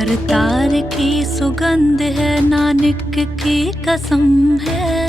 करतार की सुगंध है, नानक की कसम है।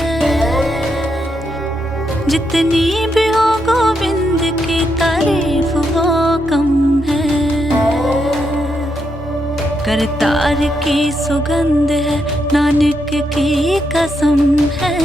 जितनी भी हो, गोविंद की तारीफ़ वो कम है। करतार की सुगंध है, नानक की कसम है।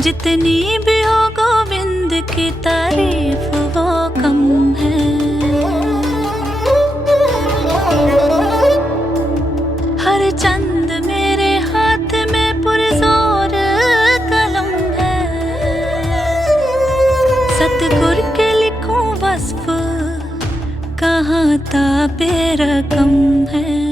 जितनी भी हो, गोविंद की तारीफ़ वो कम है।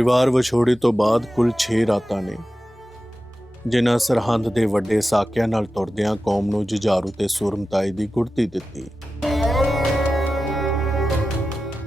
ਪਰਿਵਾਰ ਵਿਛੋੜੇ ਤੋਂ ਬਾਅਦ ਕੁੱਲ 6 ਰਾਤਾਂ ਨੇ। ਜਿਨ੍ਹਾਂ ਸਰਹੰਦ ਦੇ ਵੱਡੇ ਸਾਕਿਆਂ ਨਾਲ ਤੁਰਦਿਆਂ ਕੌਮ ਨੂੰ ਜੁਝਾਰੂ ਤੇ ਸੂਰਮਤਾਈ ਦੀ ਗੁੜਤੀ ਦਿੱਤੀ।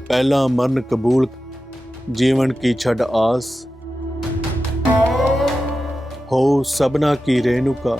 ਪਹਿਲਾ ਮਰਨ ਕਬੂਲ, ਜੀਵਨ ਕੀ ਛੱਡ ਆਸ, ਹੋ ਸਬਨਾ ਕੀ ਰੇਨੁਕਾ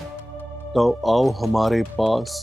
ਤੋ ਆਓ ਹਮਾਰੇ ਪਾਸ।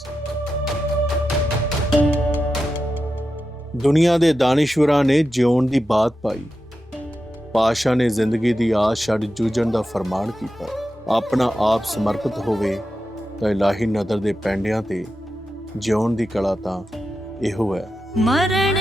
ਦੁਨੀਆ ਦੇ ਦਾਨਿਸ਼ਵਰਾਂ ਨੇ ਜਿਉਣ ਦੀ ਬਾਤ ਪਾਈ। ਪਾਸ਼ਾ ਨੇ ਜ਼ਿੰਦਗੀ ਦੀ ਆਸ ਛੱਡ ਜੂਝਣ ਦਾ ਫਰਮਾਨ ਕੀਤਾ। ਆਪਣਾ ਆਪ ਸਮਰਪਿਤ ਹੋਵੇ ਤਾਂ ਇਲਾਹੀ ਨਦਰ ਦੇ ਪੈਂਡਿਆਂ ਤੇ ਜਿਉਣ ਦੀ ਕਲਾ ਤਾਂ ਇਹੋ ਹੈ। ਮਰਨ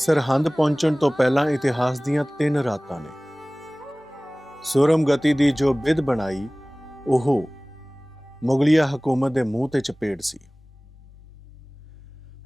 ਸਰਹੰਦ ਪਹੁੰਚਣ ਤੋਂ ਪਹਿਲਾਂ ਇਤਿਹਾਸ ਦੀਆਂ ਤਿੰਨ ਰਾਤਾਂ ਨੇ। ਸੁਰਮ ਗਤੀ ਦੀ ਜੋ ਵਿਧ ਬਣਾਈ, ਉਹ ਮੁਗਲਿਆ ਹਕੂਮਤ ਦੇ ਮੂੰਹ ਤੇ ਚਪੇੜ ਸੀ।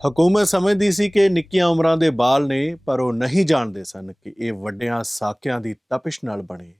ਹਕੂਮਤ ਸਮਝਦੀ ਸੀ ਕਿ ਨਿੱਕੀਆਂ ਉਮਰਾਂ ਦੇ ਬਾਲ ਨੇ, ਪਰ ਉਹ ਨਹੀਂ ਜਾਣਦੇ ਸਨ ਕਿ ਇਹ ਵੱਡਿਆਂ ਸਾਕਿਆਂ ਦੀ ਤਪਸ਼ ਨਾਲ ਬਣੇ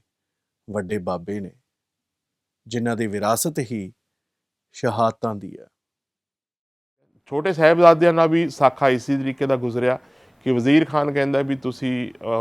ਵੱਡੇ ਬਾਬੇ ਨੇ, ਜਿਨ੍ਹਾਂ ਦੀ ਵਿਰਾਸਤ ਹੀ ਸ਼ਹਾਦਤਾਂ ਦੀ ਹੈ। ਛੋਟੇ ਸਾਹਿਬਜ਼ਾਦਿਆਂ ਨਾਲ ਵੀ ਸਾਖਾ ਇਸੇ ਤਰੀਕੇ ਦਾ ਗੁਜ਼ਰਿਆ। ਕਿ ਵਜ਼ੀਰ ਖਾਨ ਕਹਿੰਦਾ ਵੀ ਤੁਸੀਂ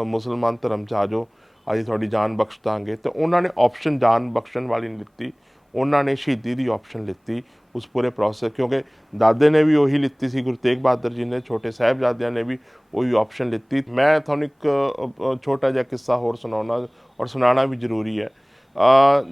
ਮੁਸਲਮਾਨ ਧਰਮ ਚ ਆ ਜਾਓ ਅਸੀਂ ਤੁਹਾਡੀ ਜਾਨ ਬਖਸ਼ ਦਾਂਗੇ। ਤੇ ਉਹਨਾਂ ਨੇ ਆਪਸ਼ਨ ਜਾਨ ਬਖਸ਼ਣ ਵਾਲੀ ਨਹੀਂ ਲਿੱਤੀ। ਉਹਨਾਂ ਨੇ ਸ਼ਹੀਦੀ ਦੀ ਆਪਸ਼ਨ ਲਿੱਤੀ ਉਸ ਪੂਰੇ ਪ੍ਰੋਸੈਸ ਕਿਉਂਕਿ ਦਾਦੇ ਨੇ ਵੀ ਉਹੀ ਲਿੱਤੀ ਸੀ, ਗੁਰੂ ਤੇਗ ਬਹਾਦਰ ਜੀ ਨੇ, ਛੋਟੇ ਸਾਹਿਬਜ਼ਾਦਿਆਂ ਨੇ ਵੀ ਉਹੀ ਆਪਸ਼ਨ ਲਿੱਤੀ। ਮੈਂ ਤੁਹਾਨੂੰ ਇੱਕ ਛੋਟਾ ਜਿਹਾ ਕਿੱਸਾ ਹੋਰ ਸੁਣਾਉਣਾ, ਔਰ ਸੁਣਾਉਣਾ ਵੀ ਜ਼ਰੂਰੀ ਹੈ।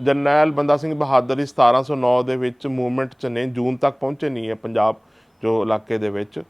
ਜਰਨੈਲ ਬੰਦਾ ਸਿੰਘ ਬਹਾਦਰ ਜੀ 1709 ਦੇ ਵਿੱਚ ਮੂਵਮੈਂਟ ਚ ਨੇ, ਜੂਨ ਤੱਕ ਪਹੁੰਚੇ ਨਹੀਂ ਹੈ ਪੰਜਾਬ ਜੋ ਇਲਾਕੇ ਦੇ ਵਿੱਚ।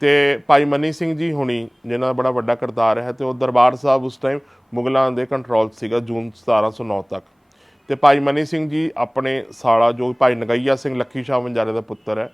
ਤੇ ਭਾਈ ਮਨੀ ਸਿੰਘ ਜੀ ਹੁਣੀ, ਜਿਨ੍ਹਾਂ ਦਾ ਬੜਾ ਵੱਡਾ ਕਿਰਦਾਰ ਹੈ ਤੇ ਉਹ ਦਰਬਾਰ ਸਾਹਿਬ ਉਸ ਟਾਈਮ ਮੁਗਲਾਂ ਦੇ ਕੰਟਰੋਲ ਸੀਗਾ ਜੂਨ 1709 ਤੱਕ। ਤੇ ਭਾਈ ਮਨੀ ਸਿੰਘ ਜੀ ਆਪਣੇ ਸਾਲਾ ਜੋ ਭਾਈ ਨਗਈਆ ਸਿੰਘ ਲੱਖੀ ਸ਼ਾਹ ਵੰਜਾਰੇ ਦਾ ਪੁੱਤਰ ਹੈ,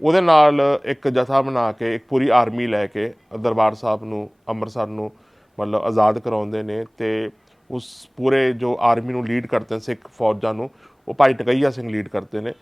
ਉਹਦੇ ਨਾਲ ਇੱਕ ਜਥਾ ਬਣਾ ਕੇ, ਇੱਕ ਪੂਰੀ ਆਰਮੀ ਲੈ ਕੇ ਦਰਬਾਰ ਸਾਹਿਬ ਨੂੰ, ਅੰਮ੍ਰਿਤਸਰ ਨੂੰ ਮਤਲਬ ਆਜ਼ਾਦ ਕਰਾਉਂਦੇ ਨੇ ਤੇ ਉਸ ਪੂਰੇ ਜੋ ਆਰਮੀ ਨੂੰ ਲੀਡ ਕਰਦੇ ਨੇ ਸਿੱਖ ਫੌਜਾਂ ਨੂੰ, ਉਹ ਭਾਈ ਟਕਈਆ ਸਿੰਘ ਲੀਡ ਕਰਦੇ ਨੇ।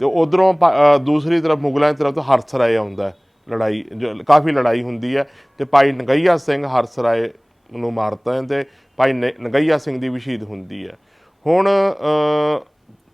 ਤੇ ਉਧਰੋਂ ਦੂਸਰੀ ਤਰਫ ਮੁਗਲਾਂ ਦੀ ਤਰਫ ਤੋਂ ਹਰਸਰਾਏ ਆਉਂਦਾ ਹੈ। ਲੜਾਈ, ਜੋ ਕਾਫੀ ਲੜਾਈ ਹੁੰਦੀ ਹੈ ਤੇ ਭਾਈ ਨਗਈਆ ਸਿੰਘ ਹਰਸਰਾਏ ਨੂੰ ਮਾਰਤਾ ਹੈ ਤੇ ਭਾਈ ਨ- ਨਗਈਆ ਸਿੰਘ ਦੀ ਵੀ ਸ਼ਹੀਦ ਹੁੰਦੀ ਹੈ। ਹੁਣ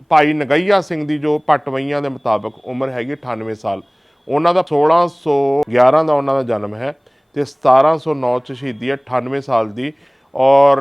ਭਾਈ ਨਗਈਆ ਸਿੰਘ ਦੀ ਜੋ ਪਟਵਈਆਂ ਦੇ ਮੁਤਾਬਕ ਉਮਰ ਹੈਗੀ 98 ਸਾਲ, ਉਹਨਾਂ ਦਾ 1611 ਦਾ ਉਹਨਾਂ ਦਾ ਜਨਮ ਹੈ ਤੇ 1709 ਚ ਸ਼ਹੀਦੀ ਹੈ 98 ਸਾਲ ਦੀ ਔਰ,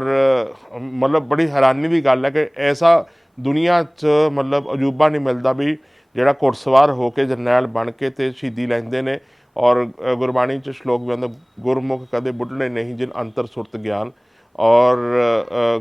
ਮਤਲਬ ਬੜੀ ਹੈਰਾਨੀ ਦੀ ਗੱਲ ਹੈ ਕਿ ਐਸਾ ਦੁਨੀਆ 'ਚ ਮਤਲਬ ਅਜੂਬਾ ਨਹੀਂ ਮਿਲਦਾ ਵੀ ਜਿਹੜਾ ਘੁੜਸਵਾਰ ਹੋ ਕੇ ਜਰਨੈਲ ਬਣ ਕੇ ਤੇ ਸ਼ਹੀਦੀ ਲੈਂਦੇ ਨੇ ਔਰ ਗੁਰਬਾਣੀ 'ਚ ਸ਼ਲੋਕ ਵੀ ਆਉਂਦਾ, ਗੁਰਮੁਖ ਕਦੇ ਬੁੱਢਣੇ ਨਹੀਂ ਜਿਨ ਅੰਤਰ ਸੁਰਤ ਗਿਆਨ। ਔਰ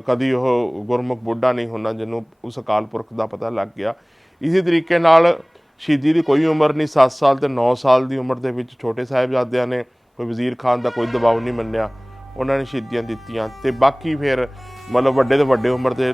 ਕਦੀ ਉਹ ਗੁਰਮੁਖ ਬੁੱਢਾ ਨਹੀਂ ਹੋਣਾ ਜਿਹਨੂੰ ਉਸ ਅਕਾਲ ਪੁਰਖ ਦਾ ਪਤਾ ਲੱਗ ਗਿਆ। ਇਸੇ ਤਰੀਕੇ ਨਾਲ ਸ਼ਹੀਦੀ ਦੀ ਕੋਈ ਉਮਰ ਨਹੀਂ 7 ਸਾਲ ਤੇ 9 ਸਾਲ ਦੀ ਉਮਰ ਦੇ ਵਿੱਚ ਛੋਟੇ ਸਾਹਿਬਜ਼ਾਦਿਆਂ ਨੇ ਕੋਈ ਵਜ਼ੀਰ ਖਾਨ ਦਾ ਕੋਈ ਦਬਾਅ ਨਹੀਂ ਮੰਨਿਆ। ਉਹਨਾਂ ਨੇ ਸ਼ਹੀਦੀਆਂ ਦਿੱਤੀਆਂ ਤੇ ਬਾਕੀ ਫਿਰ ਮਤਲਬ ਵੱਡੇ ਤੋਂ ਵੱਡੇ ਉਮਰ ਦੇ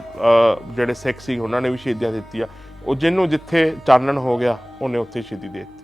ਜਿਹੜੇ ਸਿੱਖ ਸੀ, ਉਹਨਾਂ ਨੇ ਵੀ ਸ਼ਹੀਦੀਆਂ ਦਿੱਤੀਆਂ। ਉਹ ਜਿਹਨੂੰ ਜਿੱਥੇ ਚਾਨਣ ਹੋ ਗਿਆ, ਉਹਨੇ ਉੱਥੇ ਸ਼ਹੀਦੀ ਦੇ ਦਿੱਤੀ।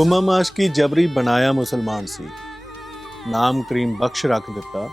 ਉਮਮ ਆਸ਼ਕੀ ਜਬਰੀ ਬਣਾਇਆ ਮੁਸਲਮਾਨ ਸੀ ਨਾਮ ਕਰੀਮ ਬਖਸ਼ ਰੱਖ ਦਿੱਤਾ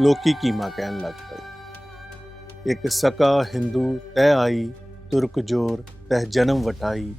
ਲੋਕੀ ਕੀਮਾ ਕਹਿਣ ਲੱਗ ਪਏ। ਇੱਕ ਸਕਾ ਹਿੰਦੂ ਤੈ ਆਈ, ਤੁਰਕ ਜੋਰ ਤਹਿ ਜਨਮ ਵਟਾਈ,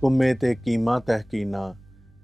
ਕੁੰਮੇ ਤੇ ਕੀਮਾ ਤਹ ਕੀਨਾ,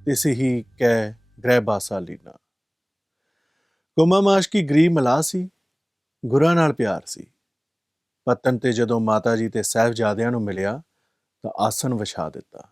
ਤਿਸ ਹੀ ਕੈ ਗ੍ਰਹਿ ਬਾਸਾ ਲੀਨਾ। ਕੁੰਮਾ ਮਾਸ਼ਕੀ ਗਰੀ ਮਲਾ ਸੀ, ਗੁਰਾਂ ਨਾਲ ਪਿਆਰ ਸੀ। ਪਤਨ ਤੇ ਜਦੋਂ ਮਾਤਾ ਜੀ ਤੇ ਸਾਹਿਬਜ਼ਾਦਿਆਂ ਨੂੰ ਮਿਲਿਆ, ਤਾਂ ਆਸਣ ਵਿਛਾ ਦਿੱਤਾ।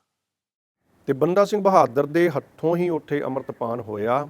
ਤੇ ਬੰਦਾ ਸਿੰਘ ਬਹਾਦਰ ਦੇ ਹੱਥੋਂ ਹੀ ਉੱਥੇ ਅੰਮ੍ਰਿਤਪਾਨ ਹੋਇਆ।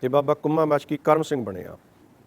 ਤੇ ਬਾਬਾ ਕੁੰਮਾ ਮਾਸ਼ਕੀ ਕਰਮ ਸਿੰਘ ਬਣਿਆ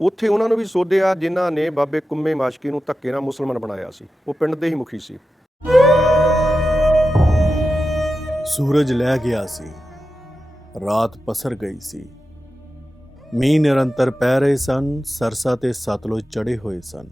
ਉੱਥੇ ਉਹਨਾਂ ਨੂੰ ਵੀ ਸੋਧਿਆ ਜਿਨ੍ਹਾਂ ਨੇ ਬਾਬੇ ਕੁੰਮੇ ਮਾਸ਼ਕੀ ਨੂੰ ਧੱਕੇ ਨਾਲ ਮੁਸਲਮਾਨ ਬਣਾਇਆ ਸੀ। ਉਹ ਪਿੰਡ ਦੇ ਹੀ ਮੁਖੀ ਸੀ। ਸੂਰਜ ਲੈ ਗਿਆ ਸੀ। ਰਾਤ ਪਸਰ ਗਈ ਸੀ। ਮੀਂਹ ਨਿਰੰਤਰ ਪੈ ਰਹੇ ਸਨ, ਸਰਸਾ ਤੇ ਸਤਲੁਜ ਚੜੇ ਹੋਏ ਸਨ।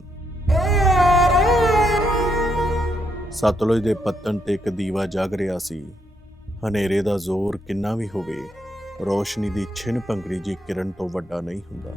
ਸਤਲੁਜ ਦੇ ਪੱਤਨ ਤੇ ਇੱਕ ਦੀਵਾ ਜਗ ਰਿਹਾ ਸੀ। ਹਨੇਰੇ ਦਾ ਜ਼ੋਰ ਕਿੰਨਾ ਵੀ ਹੋਵੇ। ਰੋਸ਼ਨੀ ਦੀ ਛਿਨ ਪੰਗੜੀ ਜੀ ਕਿਰਨ ਤੋਂ ਵੱਡਾ ਨਹੀਂ ਹੁੰਦਾ।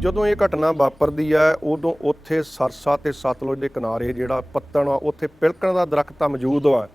ਜਦੋਂ ਇਹ ਘਟਨਾ ਵਾਪਰਦੀ ਹੈ, ਉਦੋਂ ਉੱਥੇ ਸਰਸਾ ਤੇ ਸਤਲੁਜ ਦੇ ਕਿਨਾਰੇ ਜਿਹੜਾ ਪੱਤਣ ਆ, ਉੱਥੇ ਪਿਲਕਣ ਦਾ ਦਰਖਤ ਤਾਂ ਮੌਜੂਦ ਆ।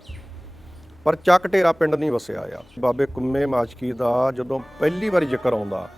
ਪਰ ਚੱਕ ਢੇਰਾ ਪਿੰਡ ਨਹੀਂ ਵਸਿਆ ਆ। ਬਾਬੇ ਕੁੰਮੇ ਮਾਜਕੀ ਦਾ ਜਦੋਂ ਪਹਿਲੀ ਵਾਰੀ ਜ਼ਿਕਰ ਆਉਂਦਾ,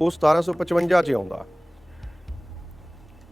ਉਹ 1755 ਚ ਆਉਂਦਾ।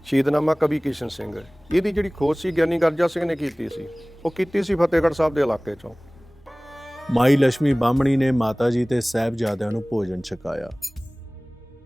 ਸ਼ਹੀਦਨਾਮਾ ਕਵੀ ਕਿਸ਼ਨ ਸਿੰਘ, ਇਹਦੀ ਜਿਹੜੀ ਖੋਜ ਸੀ ਗਿਆਨੀ ਗਰਜਾ ਸਿੰਘ ਨੇ ਕੀਤੀ ਸੀ, ਉਹ ਕੀਤੀ ਸੀ ਫਤਿਹਗੜ੍ਹ ਸਾਹਿਬ ਦੇ ਇਲਾਕੇ ਚੋਂ। ਮਾਈ ਲక్ష్ਮੀ ਬਾਹਮਣੀ ਨੇ ਮਾਤਾ ਜੀ ਤੇ ਸਾਹਿਬਜ਼ਾਦਿਆਂ ਨੂੰ ਭੋਜਨ ਛਕਾਇਆ।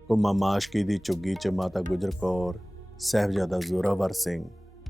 ਕੁਮਾ ਮਾਸ਼ਕੀ ਦੀ ਝੁੱਗੀ 'ਚ ਮਾਤਾ ਗੁਜਰ ਕੌਰ, ਸਾਹਿਬਜ਼ਾਦਾ ਜ਼ੋਰਾਵਰ ਸਿੰਘ,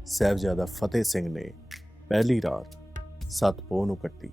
ਸਾਹਿਬਜ਼ਾਦਾ ਫਤਿਹ ਸਿੰਘ ਨੇ ਪਹਿਲੀ ਰਾਤ ਸਤਪੋਹ ਨੂੰ ਕੱਟੀ।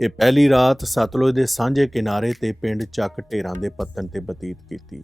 ਇਹ ਪਹਿਲੀ ਰਾਤ ਸਤਲੁਜ ਦੇ ਸਾਂਝੇ ਕਿਨਾਰੇ ਤੇ ਪਿੰਡ ਚੱਕ ਢੇਰਾਂ ਦੇ ਪੱਤਨ ਤੇ ਬਤੀਤ ਕੀਤੀ।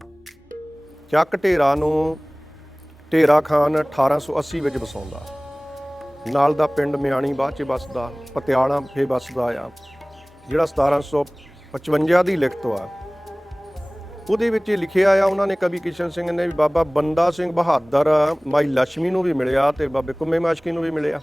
ਚੱਕ ਢੇਰਾ ਨੂੰ ਢੇਰਾ ਖਾਨ 1880 ਵਿੱਚ ਵਸਾਉਂਦਾ। ਨਾਲ ਦਾ ਪਿੰਡ ਮਿਆਣੀ ਬਾਅਦ ਚ ਵੱਸਦਾ ਪਤਿਆਲਾ ਫੇ ਵੱਸਦਾ ਆ, ਜਿਹੜਾ 1755 ਦੀ ਲਿਖਤ ਆ। ਉਹਦੇ ਵਿੱਚ ਲਿਖਿਆ ਆ, ਉਹਨਾਂ ਨੇ ਕਵੀ ਕਿਸ਼ਨ ਸਿੰਘ ਨੇ ਵੀ ਬਾਬਾ ਬੰਦਾ ਸਿੰਘ ਬਹਾਦਰ, ਮਾਈ ਲక్ష్ਮੀ ਨੂੰ ਵੀ ਮਿਲਿਆ ਤੇ ਬਾਬੇ ਕੁੰਮੇ ਮਾਸ਼ਕੀ ਨੂੰ ਵੀ ਮਿਲਿਆ।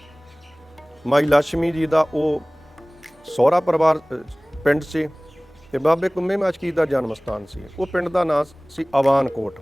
ਮਾਈ ਲక్ష్ਮੀ ਜੀ ਦਾ ਉਹ ਸਹੁਰਾ ਪਰਿਵਾਰ ਪਿੰਡ ਸੀ ਤੇ ਬਾਬੇ ਕੁੰਮੇ ਮਾਸ਼ਕੀ ਦਾ ਜਨਮ ਸਥਾਨ ਸੀ। ਉਹ ਪਿੰਡ ਦਾ ਨਾਮ ਸੀ ਆਵਾਨਕੋਟ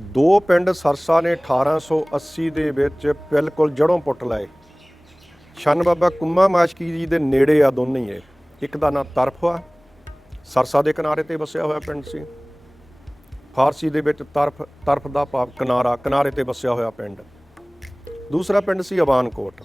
ਦੋ ਪਿੰਡ ਸਰਸਾ ਨੇ 1880 ਦੇ ਵਿੱਚ ਬਿਲਕੁਲ ਜੜੋਂ ਪੁੱਟ ਲਏ। ਛੰਨ ਬਾਬਾ ਕੁੰਮਾ ਮਾਸ਼ਕੀ ਜੀ ਦੇ ਨੇੜੇ ਆ ਦੋਨੇ ਹੀ ਇਹ। ਇੱਕ ਦਾ ਨਾਂ ਤਰਫ ਆ, ਸਰਸਾ ਦੇ ਕਿਨਾਰੇ ਤੇ ਵਸਿਆ ਹੋਇਆ ਪਿੰਡ ਸੀ। ਫਾਰਸੀ ਦੇ ਵਿੱਚ ਤਰਫ ਤਰਫ ਦਾ ਭਾਵ ਕਿਨਾਰਾ, ਕਿਨਾਰੇ ਤੇ ਵਸਿਆ ਹੋਇਆ ਪਿੰਡ। ਦੂਸਰਾ ਪਿੰਡ ਸੀ ਅਵਾਨਕੋਟ।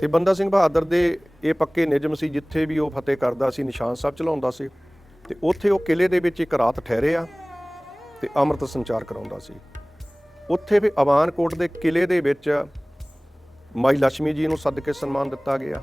ਤੇ ਬੰਦਾ ਸਿੰਘ ਬਹਾਦਰ ਦੇ ਇਹ ਪੱਕੇ ਨਿਯਮ ਸੀ ਜਿੱਥੇ ਵੀ ਉਹ ਫਤਿਹ ਕਰਦਾ ਸੀ, ਨਿਸ਼ਾਨ ਸਾਹਿਬ ਚਲਾਉਂਦਾ ਸੀ। ਤੇ ਉੱਥੇ ਉਹ ਕਿਲੇ ਦੇ ਵਿੱਚ ਇੱਕ ਰਾਤ ਠਹਿਰਿਆ ਤੇ ਅੰਮ੍ਰਿਤ ਸੰਚਾਰ ਕਰਾਉਂਦਾ ਸੀ। ਉੱਥੇ ਵੀ ਅਵਾਨਕੋਟ ਦੇ ਕਿਲੇ ਦੇ ਵਿੱਚ ਮਾਈ ਲక్ష్ਮੀ ਜੀ ਨੂੰ ਸੱਦ ਕੇ ਸਨਮਾਨ ਦਿੱਤਾ ਗਿਆ।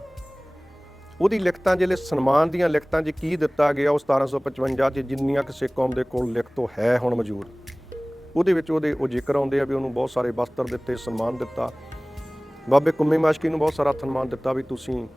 ਉਹਦੀ ਲਿਖਤਾਂ ਜਿਹੜੇ ਸਨਮਾਨ ਦੀਆਂ ਲਿਖਤਾਂ 'ਚ ਕੀ ਦਿੱਤਾ ਗਿਆ, ਉਹ 1755 'ਚ ਜਿੰਨੀਆਂ ਕਿਸੇ ਕੌਮ ਦੇ ਕੋਲ ਲਿਖਤੋਂ ਹੈ ਹੁਣ ਮੌਜੂਦ। ਉਹਦੇ ਵਿੱਚ ਉਹਦੇ ਉਹ ਜ਼ਿਕਰ ਆਉਂਦੇ ਆ ਵੀ ਉਹਨੂੰ ਬਹੁਤ ਸਾਰੇ ਵਸਤਰ ਦਿੱਤੇ, ਸਨਮਾਨ ਦਿੱਤਾ। ਬਾਬੇ ਕੁੰਮੇ ਮਾਸ਼ਕੀ ਨੂੰ ਬਹੁਤ ਸਾਰਾ ਸਨਮਾਨ ਦਿੱਤਾ ਵੀ ਤੁਸੀਂ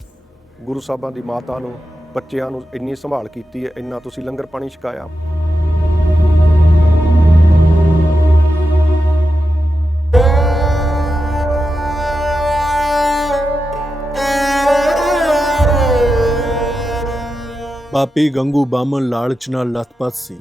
ਗੁਰੂ ਸਾਹਿਬਾਂ ਦੀ ਮਾਤਾ ਨੂੰ ਬੱਚਿਆਂ ਨੂੰ ਇੰਨੀ ਸੰਭਾਲ ਕੀਤੀ ਹੈ, ਇੰਨਾ ਤੁਸੀਂ ਲੰਗਰ ਪਾਣੀ ਛਕਾਇਆ। ਪਾਪੀ ਗੰਗੂ ਬਾਮਨ ਲਾਲਚ ਨਾਲ ਲਥਪਥ ਸੀ।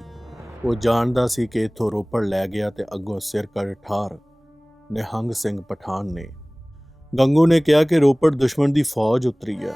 ਉਹ ਜਾਣਦਾ ਸੀ ਕਿ ਇਥੋਂ ਰੋਪੜ ਲੈ ਗਿਆ ਤੇ ਅੱਗੋਂ ਸਿਰ ਕੱਢ ਠਾਰ ਨਿਹੰਗ ਸਿੰਘ ਪਠਾਨ ਨੇ। ਗੰਗੂ ਨੇ ਕਿਹਾ ਕਿ ਰੋਪੜ ਦੁਸ਼ਮਣ ਦੀ ਫੌਜ ਉਤਰੀ ਹੈ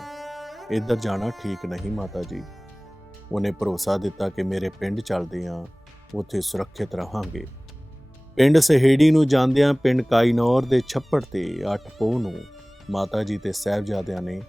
ਇੱਧਰ ਜਾਣਾ ਠੀਕ ਨਹੀਂ ਮਾਤਾ ਜੀ। ਉਹਨੇ ਭਰੋਸਾ ਦਿੱਤਾ ਕਿ ਮੇਰੇ ਪਿੰਡ ਚੱਲਦੇ ਆਂ ਉੱਥੇ ਸੁਰੱਖਿਅਤ ਰਹਾਂਗੇ। ਪਿੰਡ ਸਹੇੜੀ ਨੂੰ ਜਾਂਦਿਆਂ ਪਿੰਡ ਕਾਇਨੌਰ ਦੇ ਛੱਪੜ ਤੇ ਅੱਠ ਪੋਹ ਨੂੰ ਮਾਤਾ ਜੀ ਤੇ ਸਾਹਿਬਜ਼ਾਦਿਆਂ ਨੇ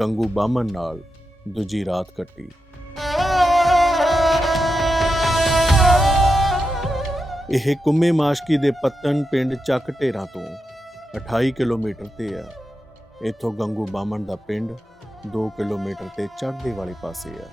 ਗੰਗੂ ਬਾਮਨ ਨਾਲ ਦੂਜੀ ਰਾਤ ਕੱਟੀ। ਇਹ ਕੁੰਮੇ ਮਾਸ਼ਕੀ ਦੇ ਪੱਤਨ ਪਿੰਡ ਚੱਕ ਢੇਰਾਂ ਤੋਂ 28 ਕਿਲੋਮੀਟਰ ਤੇ ਆ। ਇੱਥੋਂ ਗੰਗੂ ਬਾਮਣ ਦਾ ਪਿੰਡ 2 ਕਿਲੋਮੀਟਰ ਤੇ ਚੜ੍ਹਦੇ ਵਾਲੇ ਪਾਸੇ ਆ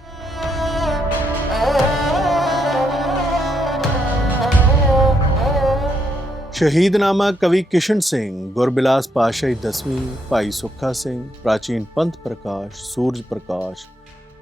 ਸ਼ਹੀਦਨਾਮਾ ਕਵੀ ਕਿਸ਼ਨ ਸਿੰਘ, ਗੁਰਬਿਲਾਸ ਪਾਸ਼ਾਹੀ ਦਸਵੀਂ, ਭਾਈ ਸੁੱਖਾ ਸਿੰਘ, ਪ੍ਰਾਚੀਨ ਪੰਥ ਪ੍ਰਕਾਸ਼, ਸੂਰਜ ਪ੍ਰਕਾਸ਼,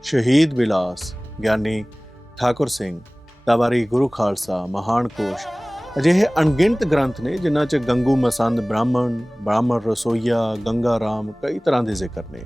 ਸ਼ਹੀਦ ਬਿਲਾਸ, ਗਿਆਨੀ ਠਾਕੁਰ ਸਿੰਘ, ਤਵਾਰੀ ਗੁਰੂ ਖਾਲਸਾ, ਮਹਾਨ ਕੋਸ਼, ਅਜਿਹੇ ਅਣਗਿਣਤ ਗ੍ਰੰਥ ਨੇ ਜਿਨ੍ਹਾਂ 'ਚ ਗੰਗੂ ਮਸੰਦ ਬ੍ਰਾਹਮਣ ਬ੍ਰਾਹਮਣ ਰਸੋਈਆ, ਗੰਗਾ ਰਾਮ ਕਈ ਤਰ੍ਹਾਂ ਦੇ ਜ਼ਿਕਰ ਨੇ।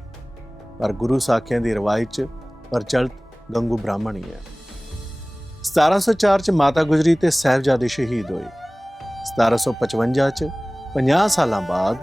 ਪਰ ਗੁਰੂ ਸਾਖੀਆਂ ਦੀ ਰਵਾਇਤ 'ਚ ਪ੍ਰਚਲਿਤ ਗੰਗੂ ਬ੍ਰਾਹਮਣ ਹੀ ਹੈ। 1704 'ਚ ਮਾਤਾ ਗੁਜਰੀ ਤੇ ਸਾਹਿਬਜ਼ਾਦੇ ਸ਼ਹੀਦ ਹੋਏ। 1755 'ਚ 50 ਸਾਲਾਂ ਬਾਅਦ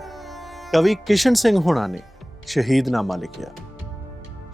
ਕਵੀ ਕਿਸ਼ਨ ਸਿੰਘ ਹੁਣਾ ਨੇ ਸ਼ਹੀਦਨਾਮਾ ਲਿਖਿਆ।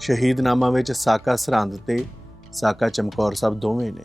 ਸ਼ਹੀਦਨਾਮਾ ਵਿੱਚ ਸਾਕਾ ਸਰਹੰਦ ਤੇ ਸਾਕਾ ਚਮਕੌਰ ਸਾਹਿਬ ਦੋਵੇਂ ਨੇ।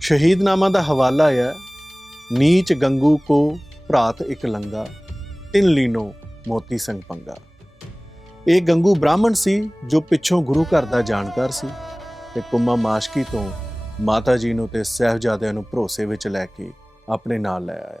ਸ਼ਹੀਦਨਾਮਾ ਦਾ ਹਵਾਲਾ ਹੈ, ਨੀਚ ਗੰਗੂ ਕੋ ਭਰਾਤ ਇੱਕ ਲੰਗਾ, ਤਿੰਨ ਲੀਨੋ ਮੋਤੀ ਸੰਗ ਪੰਗਾ। ਇਹ ਗੰਗੂ ਬ੍ਰਾਹਮਣ ਸੀ ਜੋ ਪਿੱਛੋਂ ਗੁਰੂ ਘਰ ਦਾ ਜਾਣਕਾਰ ਸੀ ਤੇ ਕੁੰਮਾ ਮਾਸ਼ਕੀ ਤੋਂ ਮਾਤਾ ਜੀ ਨੂੰ ਤੇ ਸਹਿਬਜ਼ਾਦਿਆਂ ਨੂੰ ਭਰੋਸੇ ਵਿੱਚ ਲੈ ਕੇ ਆਪਣੇ ਨਾਲ ਲੈ ਆਇਆ।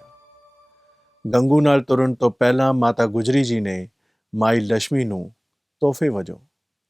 ਗੰਗੂ ਨਾਲ ਤੁਰਨ ਤੋਂ ਪਹਿਲਾਂ ਮਾਤਾ ਗੁਜਰੀ ਜੀ ਨੇ ਮਾਈ ਲక్ష్ਮੀ ਨੂੰ ਤੋਹਫੇ ਵਜੋਂ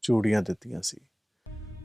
ਚੂੜੀਆਂ ਦਿੱਤੀਆਂ ਸੀ।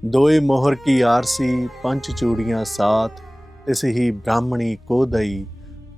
ਦੋਏ ਮੋਹਰ ਕੀ ਆਰਸੀ ਪੰਜ ਚੂੜੀਆਂ ਸਾਥ ਇਸ ਹੀ ਬ੍ਰਾਹਮਣੀ ਕੋ ਦਈ,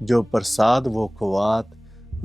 ਜੋ ਪ੍ਰਸਾਦ ਵੋ ਖਵਾਤ,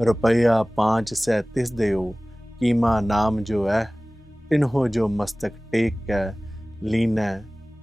ਰੁਪਇਆ ਪਾਂਚ ਸੈ ਤਿਸ ਦਿਓ ਕੀਮਾ ਨਾਮ ਜੋ ਹੈ ਤਿਨਹੋ ਜੋ ਮਸਤਕ ਟੇਕ ਕੈ ਲੀਨੈ,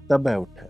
ਤਬੈ ਉਠੈ।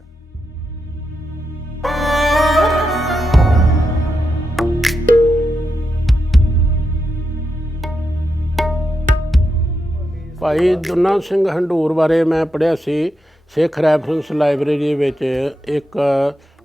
ਭਾਈ ਦੁਨਾ ਸਿੰਘ ਹੰਡੂਰ ਬਾਰੇ ਮੈਂ ਪੜ੍ਹਿਆ ਸੀ, ਸਿੱਖ ਰੈਫਰੈਂਸ ਲਾਇਬ੍ਰੇਰੀ ਵਿੱਚ ਇੱਕ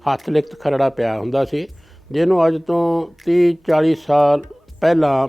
ਹੱਥ ਲਿਖਤ ਖਰੜਾ ਪਿਆ ਹੁੰਦਾ ਸੀ, ਜਿਹਨੂੰ ਅੱਜ ਤੋਂ 30 40 ਸਾਲ ਪਹਿਲਾਂ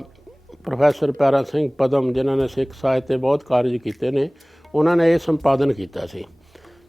ਪ੍ਰੋਫੈਸਰ ਪਿਆਰਾ ਸਿੰਘ ਪਦਮ, ਜਿਨ੍ਹਾਂ ਨੇ ਸਿੱਖ ਸਾਹਿਤ ਤੇ ਬਹੁਤ ਕਾਰਜ ਕੀਤੇ ਨੇ, ਉਹਨਾਂ ਨੇ ਇਹ ਸੰਪਾਦਨ ਕੀਤਾ ਸੀ।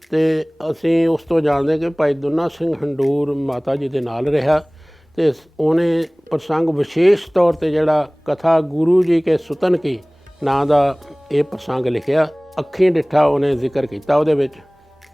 ਤੇ ਅਸੀਂ ਉਸ ਤੋਂ ਜਾਣਦੇ ਕਿ ਭਾਈ ਦੁਨਾ ਸਿੰਘ ਹੰਡੂਰ ਮਾਤਾ ਜੀ ਦੇ ਨਾਲ ਰਿਹਾ ਤੇ ਉਹਨੇ ਪ੍ਰਸੰਗ ਵਿਸ਼ੇਸ਼ ਤੌਰ ਤੇ ਜਿਹੜਾ ਕਥਾ ਗੁਰੂ ਜੀ ਕੇ ਸੁਤਨ ਕੀ ਨਾਂ ਦਾ ਇਹ ਪ੍ਰਸੰਗ ਲਿਖਿਆ, ਅੱਖੀਂ ਡਿੱਠਾ ਉਹਨੇ ਜ਼ਿਕਰ ਕੀਤਾ ਉਹਦੇ ਵਿੱਚ।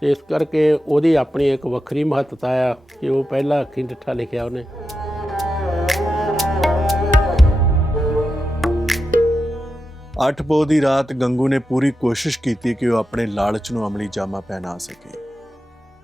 ਤੇ ਇਸ ਕਰਕੇ ਉਹਦੀ ਆਪਣੀ ਇੱਕ ਵੱਖਰੀ ਮਹੱਤਤਾ ਆ ਕਿ ਉਹ ਪਹਿਲਾ ਅੱਖੀਂ ਡਿੱਠਾ ਲਿਖਿਆ ਉਹਨੇ। ਅੱਠ ਪੋ ਦੀ ਰਾਤ ਗੰਗੂ ਨੇ ਪੂਰੀ ਕੋਸ਼ਿਸ਼ ਕੀਤੀ ਕਿ ਉਹ ਆਪਣੇ ਲਾਲਚ ਨੂੰ ਅਮਲੀ ਜਾਮਾ ਪਹਿਨਾ ਸਕੇ।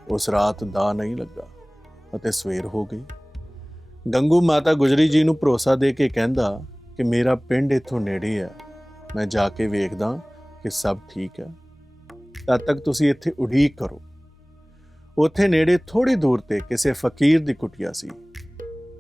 ਉਸ ਰਾਤ ਦਾ ਨਹੀਂ ਲੱਗਾ ਅਤੇ ਸਵੇਰ ਹੋ ਗਈ। ਗੰਗੂ ਮਾਤਾ ਗੁਜਰੀ ਜੀ ਨੂੰ ਭਰੋਸਾ ਦੇ ਕੇ ਕਹਿੰਦਾ ਕਿ ਮੇਰਾ ਪਿੰਡ ਇੱਥੋਂ ਨੇੜੇ ਹੈ। ਮੈਂ ਜਾ ਕੇ ਵੇਖਦਾ ਕਿ ਸਭ ਠੀਕ ਹੈ। ਤਦ ਤੱਕ ਤੁਸੀਂ ਇੱਥੇ ਉਡੀਕ ਕਰੋ। ਉੱਥੇ ਨੇੜੇ ਥੋੜੀ ਦੂਰ ਤੇ ਕਿਸੇ ਫਕੀਰ ਦੀ ਕੁਟਿਆ ਸੀ।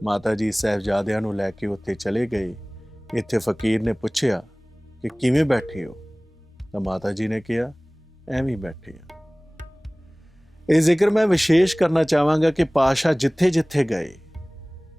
ਮਾਤਾ ਜੀ ਸਹਿਬਜ਼ਾਦਿਆਂ ਨੂੰ ਲੈ ਕੇ ਉੱਥੇ ਚਲੇ ਗਏ। ਇੱਥੇ ਫਕੀਰ ਨੇ ਪੁੱਛਿਆ ਕਿ ਕਿਵੇਂ ਬੈਠੇ ਹੋ? ਤਾਂ ਮਾਤਾ ਜੀ ਨੇ ਕਿਹਾ, ਐਵੇਂ ਬੈਠੇ ਆ। ਇਹ ਜ਼ਿਕਰ ਮੈਂ ਵਿਸ਼ੇਸ਼ ਕਰਨਾ ਚਾਹਾਂਗਾ ਕਿ ਪਾਸ਼ਾ ਜਿੱਥੇ-ਜਿੱਥੇ ਗਏ,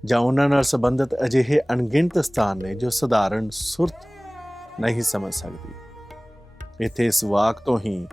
ਜਾਂ ਉਹਨਾਂ ਨਾਲ ਸੰਬੰਧਿਤ ਅਜਿਹੇ ਅਣਗਿਣਤ ਸਥਾਨ ਨੇ ਜੋ ਸਧਾਰਨ ਸੁਰਤ ਨਹੀਂ ਸਮਝ ਸਕਦੀ। ਇੱਥੇ ਇਸ ਵਾਕ ਤੋਂ ਹੀ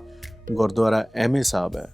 ਗੁਰਦੁਆਰਾ ਐਮਏ ਸਾਹਿਬ ਹੈ।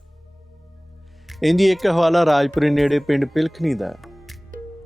ਇੰਦੀ ਇੱਕ ਹਵਾਲਾ ਰਾਜਪੁਰੀ ਨੇੜੇ ਪਿੰਡ ਪਿਲਖਣੀ ਦਾ ਹੈ।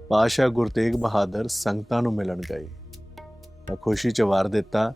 ਪਾਸ਼ਾ ਗੁਰਤੇਗ ਬਹਾਦਰ ਸੰਗਤਾਂ ਨੂੰ ਮਿਲਣ ਗਏ। ਤਾਂ ਖੁਸ਼ੀ ਚ ਵਾਰ ਦਿੱਤਾ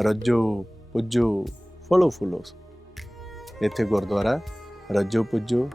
ਰੱਜੋ, ਪੁੱਜੋ, ਫਲੋ ਫੁਲੋ। ਇੱਥੇ ਗੁਰਦੁਆਰਾ, ਰੱਜੋ, ਪੁੱਜੋ,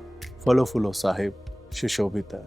ਫਲੋ ਫੁਲੋ ਸਾਹਿਬ, ਸ਼ਿਸ਼ੋਭਿਤ ਹੈ।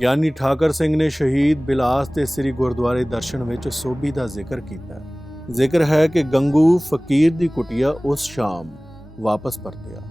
ਗਿਆਨੀ ਠਾਕਰ ਸਿੰਘ ਨੇ ਸ਼ਹੀਦ ਬਿਲਾਸ ਤੇ ਸ੍ਰੀ ਗੁਰਦੁਆਰੇ ਦਰਸ਼ਨ ਵਿੱਚ ਸੋਭੀ ਦਾ ਜ਼ਿਕਰ ਕੀਤਾ। ਜ਼ਿਕਰ ਹੈ ਕਿ ਗੰਗੂ ਫਕੀਰ ਦੀ ਕੁਟਿਆ ਉਸ ਸ਼ਾਮ ਵਾਪਸ ਪਰਤਿਆ।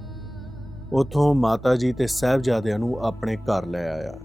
ਉਥੋਂ ਮਾਤਾ ਜੀ ਤੇ ਸਹਿਬਜ਼ਾਦਿਆਂ ਨੂੰ ਆਪਣੇ ਘਰ ਲੈ ਆਇਆ।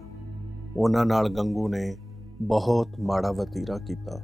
ਉਹਨਾਂ ਨਾਲ ਗੰਗੂ ਨੇ ਬਹੁਤ ਮਾੜਾ ਵਤੀਰਾ ਕੀਤਾ।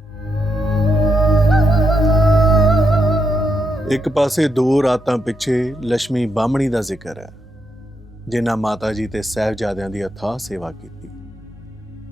ਇੱਕ ਪਾਸੇ ਦੋ ਰਾਤਾਂ ਪਿੱਛੇ ਲక్ష్ਮੀ ਬਾਹਮਣੀ ਦਾ ਜ਼ਿਕਰ ਹੈ, ਜਿਨ੍ਹਾਂ ਮਾਤਾ ਜੀ ਤੇ ਸਹਿਬਜ਼ਾਦਿਆਂ ਦੀ ਅਥਾਹ ਸੇਵਾ ਕੀਤੀ।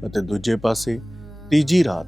ਅਤੇ ਦੂਜੇ ਪਾਸੇ ਤੀਜੀ ਰਾਤ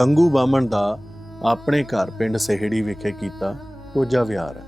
ਗੰਗੂ ਬਾਹਮਣ ਦਾ ਆਪਣੇ ਘਰ ਪਿੰਡ ਸਹਿੜੀ ਵਿਖੇ ਕੀਤਾ ਕੋਜਾ ਵਿਹਾਰ ਹੈ।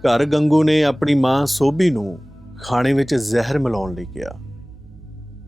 ਘਰ ਗੰਗੂ ਨੇ ਆਪਣੀ ਮਾਂ ਸੋਭੀ ਨੂੰ ਖਾਣੇ ਵਿੱਚ ਜ਼ਹਿਰ ਮਿਲਾਉਣ ਲਈ ਕਿਹਾ।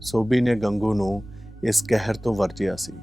ਸੋਭੀ ਨੇ ਗੰਗੂ ਨੂੰ ਇਸ ਕਹਿਰ ਤੋਂ ਵਰਜਿਆ ਸੀ।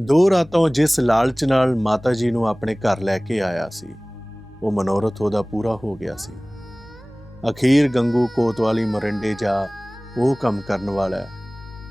ਦੋ ਰਾਤੋਂ ਜਿਸ ਲਾਲਚ ਨਾਲ ਮਾਤਾ ਜੀ ਨੂੰ ਆਪਣੇ ਘਰ ਲੈ ਕੇ ਆਇਆ ਸੀ, ਉਹ ਮਨੋਰਥ ਉਹਦਾ ਪੂਰਾ ਹੋ ਗਿਆ ਸੀ। ਅਖੀਰ ਗੰਗੂ ਕੋਤਵਾਲੀ ਮਰਿੰਡੇ ਜਾ ਉਹ ਕੰਮ ਕਰਨ ਵਾਲਾ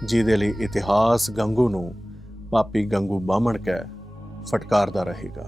ਜਿਹਦੇ ਲਈ ਇਤਿਹਾਸ ਗੰਗੂ ਨੂੰ ਪਾਪੀ ਗੰਗੂ ਬਾਹਮਣ ਕਹਿ ਫਟਕਾਰਦਾ ਰਹੇਗਾ।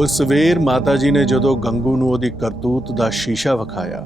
ਉਸ ਸਵੇਰ ਮਾਤਾ ਜੀ ਨੇ ਜਦੋਂ ਗੰਗੂ ਨੂੰ ਉਹਦੀ ਕਰਤੂਤ ਦਾ ਸ਼ੀਸ਼ਾ ਵਿਖਾਇਆ,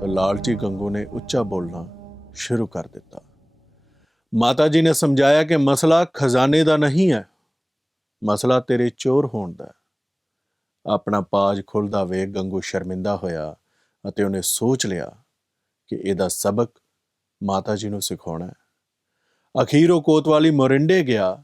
ਤਾਂ ਲਾਲਚੀ ਗੰਗੂ ਨੇ ਉੱਚਾ ਬੋਲਣਾ ਸ਼ੁਰੂ ਕਰ ਦਿੱਤਾ। ਮਾਤਾ ਜੀ ਨੇ ਸਮਝਾਇਆ ਕਿ ਮਸਲਾ ਖਜ਼ਾਨੇ ਦਾ ਨਹੀਂ ਹੈ, ਮਸਲਾ ਤੇਰੇ ਚੋਰ ਹੋਣ ਦਾ ਆਪਣਾ ਪਾਜ ਖੁੱਲਦਾ ਵੇਖ ਗੰਗੂ ਸ਼ਰਮਿੰਦਾ ਹੋਇਆ ਅਤੇ ਉਹਨੇ ਸੋਚ ਲਿਆ ਕਿ ਇਹਦਾ ਸਬਕ ਮਾਤਾ ਜੀ ਨੂੰ ਸਿਖਾਉਣਾ ਹੈ। ਅਖੀਰ ਉਹ ਕੋਤਵਾਲੀ ਮੋਰਿੰਡੇ ਗਿਆ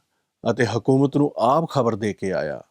ਅਤੇ ਹਕੂਮਤ ਨੂੰ ਆਪ ਖਬਰ ਦੇ ਕੇ ਆਇਆ।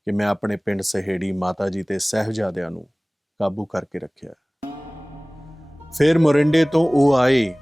ਕਿ ਮੈਂ ਆਪਣੇ ਪਿੰਡ ਸਹੇੜੀ ਮਾਤਾ ਜੀ ਤੇ ਸਹਿਬਜ਼ਾਦਿਆਂ ਨੂੰ ਕਾਬੂ ਕਰਕੇ ਰੱਖਿਆ। ਫਿਰ ਮੋਰਿੰਡੇ ਤੋਂ ਉਹ ਆਏ।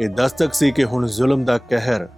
ਇਹ ਦਸਤਕ ਸੀ ਕਿ ਹੁਣ ਜ਼ੁਲਮ ਦਾ ਕਹਿਰ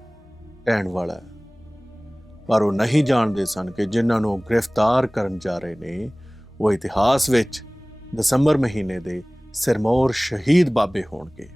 ਟਹਿਣ ਵਾਲਾ ਹੈ। ਪਰ ਉਹ ਨਹੀਂ ਜਾਣਦੇ ਸਨ ਕਿ ਜਿਨ੍ਹਾਂ ਨੂੰ ਗ੍ਰਿਫਤਾਰ ਕਰਨ ਜਾ ਰਹੇ ਨੇ, ਉਹ ਇਤਿਹਾਸ ਵਿੱਚ ਦਸੰਬਰ ਮਹੀਨੇ ਦੇ ਸਿਰਮੌਰ ਸ਼ਹੀਦ ਬਾਬੇ ਹੋਣਗੇ।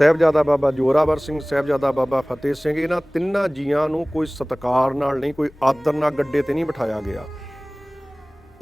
ਸਾਹਿਬਜ਼ਾਦਾ ਬਾਬਾ ਜੋਰਾਵਰ ਸਿੰਘ, ਸਾਹਿਬਜ਼ਾਦਾ ਬਾਬਾ ਫਤਿਹ ਸਿੰਘ, ਇਹਨਾਂ ਤਿੰਨਾਂ ਜੀਆਂ ਨੂੰ ਕੋਈ ਸਤਕਾਰ ਨਾਲ ਨਹੀਂ, ਕੋਈ ਆਦਰ ਨਾਲ ਗੱਡੇ ਤੇ ਨਹੀਂ ਬਿਠਾਇਆ ਗਿਆ।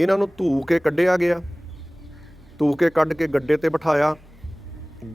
ਇਹਨਾਂ ਨੂੰ ਧੂ ਕੇ ਕੱਢਿਆ ਗਿਆ। ਧੂ ਕੇ ਕੱਢ ਕੇ ਗੱਡੇ ਤੇ ਬਿਠਾਇਆ।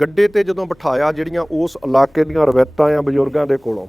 ਗੱਡੇ ਤੇ ਜਦੋਂ ਬਿਠਾਇਆ, ਜਿਹੜੀਆਂ ਉਸ ਇਲਾਕੇ ਦੀਆਂ ਰਵਾਇਤਾਂ ਆ ਬਜ਼ੁਰਗਾਂ ਦੇ ਕੋਲੋਂ,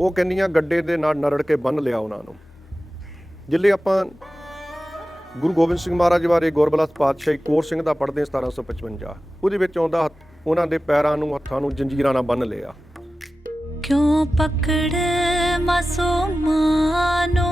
ਉਹ ਕਹਿੰਦੀਆਂ ਗੱਡੇ ਦੇ ਨਾਲ ਨਰੜ ਕੇ ਬੰਨ ਲਿਆ ਉਹਨਾਂ ਨੂੰ। ਜਿੱਲੇ ਆਪਾਂ ਗੁਰੂ ਗੋਬਿੰਦ ਸਿੰਘ ਮਹਾਰਾਜ ਬਾਰੇ ਗੁਰਬਲਸ ਪਾਤਸ਼ਾਹੀ ਕੋਰ ਸਿੰਘ ਦਾ ਪੜ੍ਹਦੇ ਹਾਂ 1755 ਉਹਦੇ ਵਿੱਚ ਆਉਂਦਾ ਹੱਥ- ਉਹਨਾਂ ਦੇ ਪੈਰਾਂ ਨੂੰ ਹੱਥਾਂ ਨੂੰ ਜੰਜੀਰਾਂ ਨਾਲ ਬੰਨ ਲਿਆ। ਕਿਉਂ ਪਕੜ ਮਾਸੂਮਾਨੋਂ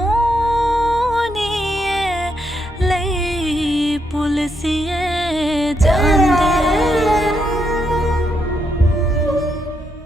ਨੇ ਲਈ ਪੁਲਸੀਏ ਜਾਂਦੇ।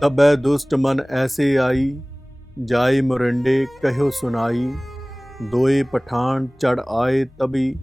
ਤਬੈ ਦੁਸ਼ਟ ਮਨ ਐਸੇ ਆਈ ਜਾਈ ਮੁਰੰਡੇ ਕਹਿਓ ਸੁਨਾਈ ਦੋਏ ਪਠਾਨ ਚੜ ਆਏ ਤਬੀ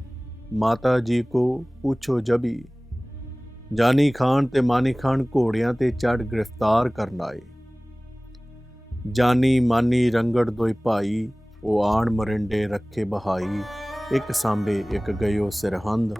ਮਾਤਾ ਜੀ ਕੋ ਪੁੱਛੋ ਜਬੀ। ਜਾਨੀ ਖਾਨ ਤੇ ਮਾਨੀ ਖਾਨ ਘੋੜਿਆਂ ਤੇ ਚੜ ਗ੍ਰਿਫਤਾਰ ਕਰਨ ਆਏ। ਜਾਨੀ ਮਾਨੀ ਰੰਗੜ ਦੋਈ ਭਾਈ, ਉਹ ਆਣ ਮਰਿੰਡੇ ਰੱਖੇ ਬਹਾਈ, ਇੱਕ ਸਾਂਬੇ ਇੱਕ ਗਇਓ ਸਿਰਹੰਦ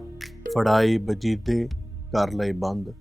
ਫੜਾਈ ਬਜੀਦੇ ਕਰ ਲਏ ਬੰਦ।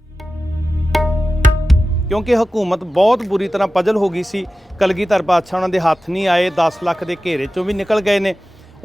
ਕਿਉਂਕਿ ਹਕੂਮਤ ਬਹੁਤ ਬੁਰੀ ਤਰ੍ਹਾਂ ਪਜਲ ਹੋ ਗਈ ਸੀ, ਕਲਗੀਧਰ ਪਾਤਸ਼ਾਹ ਉਹਨਾਂ ਦੇ ਹੱਥ ਨਹੀਂ ਆਏ 10 ਲੱਖ ਦੇ ਘੇਰੇ ਚੋਂ ਵੀ ਨਿਕਲ ਗਏ ਨੇ।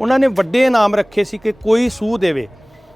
ਉਹਨਾਂ ਨੇ ਵੱਡੇ ਇਨਾਮ ਰੱਖੇ ਸੀ ਕਿ ਕੋਈ ਸੂਹ ਦੇਵੇ।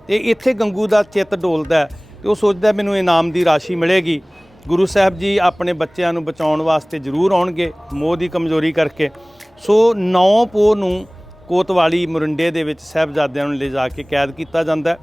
ਤੇ ਇੱਥੇ ਗੰਗੂ ਦਾ ਚਿੱਤ ਡੋਲਦਾ ਹੈ। ਤੇ ਉਹ ਸੋਚਦਾ ਮੈਨੂੰ ਇਨਾਮ ਦੀ ਰਾਸ਼ੀ ਮਿਲੇਗੀ। ਗੁਰੂ ਸਾਹਿਬ ਜੀ ਆਪਣੇ ਬੱਚਿਆਂ ਨੂੰ ਬਚਾਉਣ ਵਾਸਤੇ ਜ਼ਰੂਰ ਆਉਣਗੇ, ਮੋਹ ਦੀ ਕਮਜ਼ੋਰੀ ਕਰਕੇ। ਸੋ 9 ਪੋ ਨੂੰ ਕੋਤਵਾਲੀ ਮੁਰਿੰਡੇ ਦੇ ਵਿੱਚ ਸਾਹਿਬਜ਼ਾਦਿਆਂ ਨੂੰ ਲਿਜਾ ਕੇ ਕੈਦ ਕੀਤਾ ਜਾਂਦਾ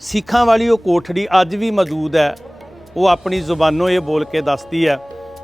ਸਿੱਖਾਂ ਵਾਲੀ ਉਹ ਕੋਠੜੀ ਅੱਜ ਵੀ ਮੌਜੂਦ ਹੈ। ਉਹ ਆਪਣੀ ਜ਼ੁਬਾਨੋਂ ਇਹ ਬੋਲ ਕੇ ਦੱਸਦੀ ਹੈ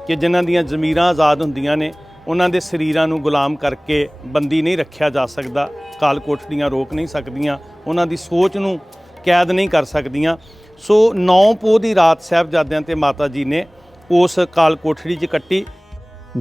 ਕਿ ਜਿਨ੍ਹਾਂ ਦੀਆਂ ਜ਼ਮੀਰਾਂ ਆਜ਼ਾਦ ਹੁੰਦੀਆਂ ਨੇ, ਉਹਨਾਂ ਦੇ ਸਰੀਰਾਂ ਨੂੰ ਗੁਲਾਮ ਕਰਕੇ ਬੰਦੀ ਨਹੀਂ ਰੱਖਿਆ ਜਾ ਸਕਦਾ। ਕਾਲ ਕੋਠੜੀਆਂ ਰੋਕ ਨਹੀਂ ਸਕਦੀਆਂ। ਉਹਨਾਂ ਦੀ ਸੋਚ ਨੂੰ ਕੈਦ ਨਹੀਂ ਕਰ ਸਕਦੀਆਂ। ਸੋ 9 ਪੋਹ ਦੀ ਰਾਤ ਸਾਹਿਬਜ਼ਾਦਿਆਂ ਤੇ ਮਾਤਾ ਜੀ ਨੇ ਉਸ ਕਾਲ ਕੋਠੜੀ 'ਚ ਕੱਟੀ।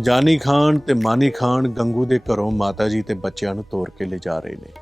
ਜਾਨੀ ਖਾਨ ਤੇ ਮਾਨੀ ਖਾਨ ਗੰਗੂ ਦੇ ਘਰੋਂ ਮਾਤਾ ਜੀ ਤੇ ਬੱਚਿਆਂ ਨੂੰ ਤੋਰ ਕੇ ਲਿਜਾ ਰਹੇ ਨੇ।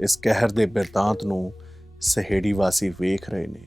ਇਸ ਕਹਿਰ ਦੇ ਬਿਰਤਾਂਤ ਨੂੰ ਸਹੇੜੀ ਵਾਸੀ ਵੇਖ ਰਹੇ ਨੇ।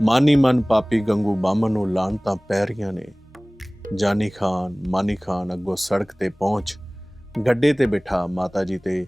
ਮਾਨੀ ਮਨ ਪਾਪੀ ਗੰਗੂ ਬਾਮਨ ਨੂੰ ਲਾਣਤਾਂ ਪੈ ਰਹੀਆਂ ਨੇ। ਜਾਨੀ ਖਾਨ, ਮਾਨੀ ਖਾਨ ਅੱਗੋਂ ਸੜਕ ਤੇ ਪਹੁੰਚ, ਗੱਡੇ ਤੇ ਬਿਠਾ ਮਾਤਾ ਜੀ ਤੇ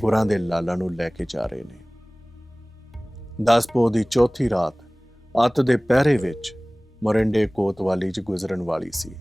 ਗੁਰਾਂ ਦੇ ਲਾਲਾਂ ਨੂੰ ਲੈ ਕੇ ਜਾ ਰਹੇ ਨੇ। ਦਸ ਪੋ ਦੀ ਚੌਥੀ ਰਾਤ ਅੱਤ ਦੇ ਪਹਿਰੇ ਵਿੱਚ ਮੋਰਿੰਡੇ ਕੋਤਵਾਲੀ 'ਚ ਗੁਜ਼ਰਨ ਵਾਲੀ ਸੀ।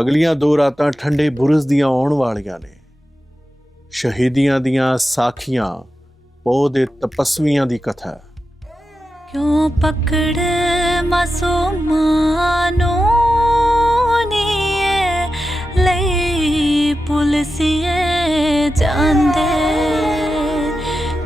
ਅਗਲੀਆਂ ਦੋ ਰਾਤਾਂ ਠੰਡੇ ਬੁਰਜ ਦੀਆਂ ਆਉਣ ਵਾਲੀਆਂ ਨੇ। ਸ਼ਹੀਦੀਆਂ ਦੀਆਂ ਸਾਖੀਆਂ ਪੋ ਦੇ ਤਪਸਵੀਆਂ ਦੀ ਕਥਾ। ਕਿਉਂ ਪਕੜ ਮਾਸੂਮਾਨੋਂ ਜਾਂਦੇ।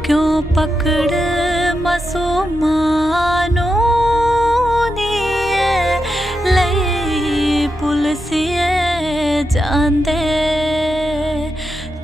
ਕਿਉਂ ਪਕੜ ਸੋਮਾਨੋਨੀ ਐ ਲਈ ਪੁਲਸੀਏ ਜਾਂਦੇ।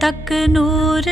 ਤੱਕ ਨੂਰ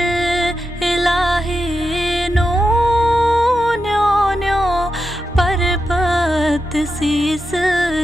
ਇਲਾਹੀ ਨੂੰ ਨਿਓ ਨਿਓ ਪਰਬਤ ਸੀਸ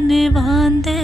ਨਿਵਾਂਦੇ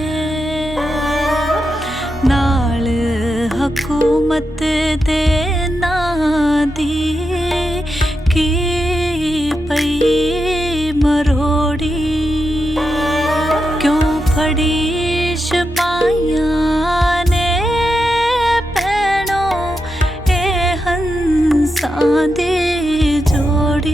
ਨਾਲ ਹਕੂਮਤ ਦੇ ਕਿਉਂ